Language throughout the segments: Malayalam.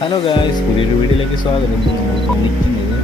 ഹലോ ഗായ്സ് പുതിയൊരു വീഡിയോയിലേക്ക് സ്വാഗതം. നിൽക്കുന്നത്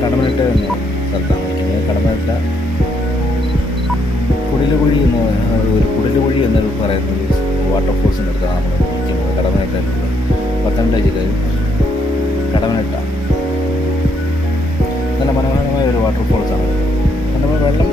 കടമനിട്ട തന്നെ സ്ഥലത്താണ് നിൽക്കുന്നത് കടമനിട്ട കുടിലുകുഴി എന്ന് ഒരു കുടിലുകുഴി എന്ന് പറയുന്ന ഒരു വാട്ടർഫോൾസിന്റെ അടുത്താണ് നമ്മൾ നിൽക്കുന്നത്. കടമനിട്ട എന്നുള്ളത്. പത്തനംതിട്ട ജില്ലയിൽ കടമനിട്ട. നല്ല മനോഹരമായ ഒരു വാട്ടർഫോൾസാണ് നമ്മൾ വെള്ളം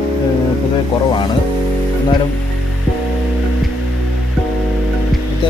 പൊതുവെ കുറവാണ്. എന്നാലും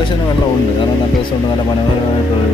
അത്യാവശ്യം വെള്ളമുണ്ട് കാരണം നല്ല ദിവസമുണ്ട് നല്ല മനോഹരമായിട്ടൊരു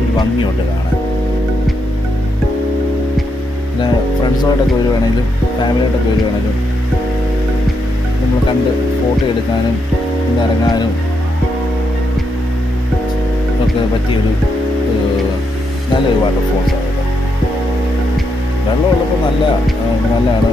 ഒരു ഭംഗിയുണ്ട് കാണാൻ. പിന്നെ ഫ്രണ്ട്സുമായിട്ടൊക്കെ വരുവാണെങ്കിലും ഫാമിലിയായിട്ടൊക്കെ വരുവാണെങ്കിലും നമ്മൾ കണ്ട് ഫോട്ടോ എടുക്കാനും ഇറങ്ങാനും ഒക്കെ പറ്റിയൊരു നല്ലൊരു നല്ലൊരു വാട്ടർഫോൾസ് ആണ് വെള്ളമുള്ളപ്പോൾ നല്ല നല്ലതാണ്.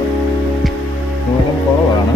വെള്ളം കുറവാണ്.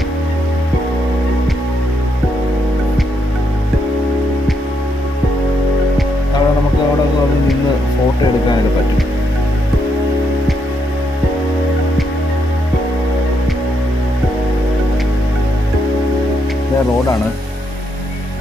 ഇത് റോഡാണ്.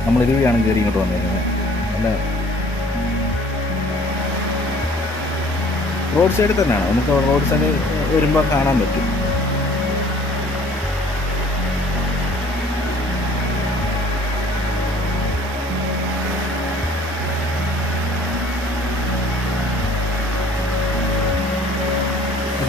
നമ്മൾ ഇരുവിയാണ് കയറി ഇങ്ങോട്ട് വന്നിരിക്കുന്നത് നല്ല റോഡ് സൈഡിൽ തന്നെയാണ്. നമുക്ക് റോഡ് സൈഡിൽ വരുമ്പോൾ കാണാൻ പറ്റും.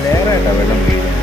ലെയറായിട്ടാണ് വെള്ളം വീഴുന്നത് വെള്ളം വീഴുന്നത്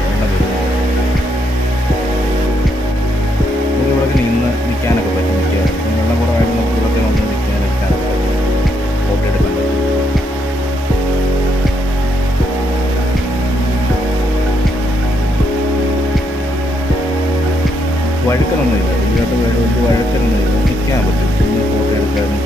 വഴുക്കലൊന്നുമില്ല. ഇതിനകത്ത് വലിയ വഴുക്കലൊന്നുമില്ല നിൽക്കാൻ പറ്റും. ഫോട്ടോ എടുക്കാനും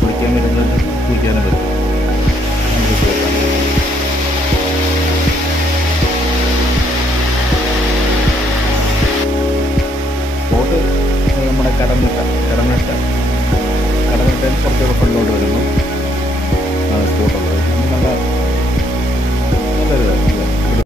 കുളിക്കാൻ പറ്റുന്നത് കുളിക്കാനും പറ്റും.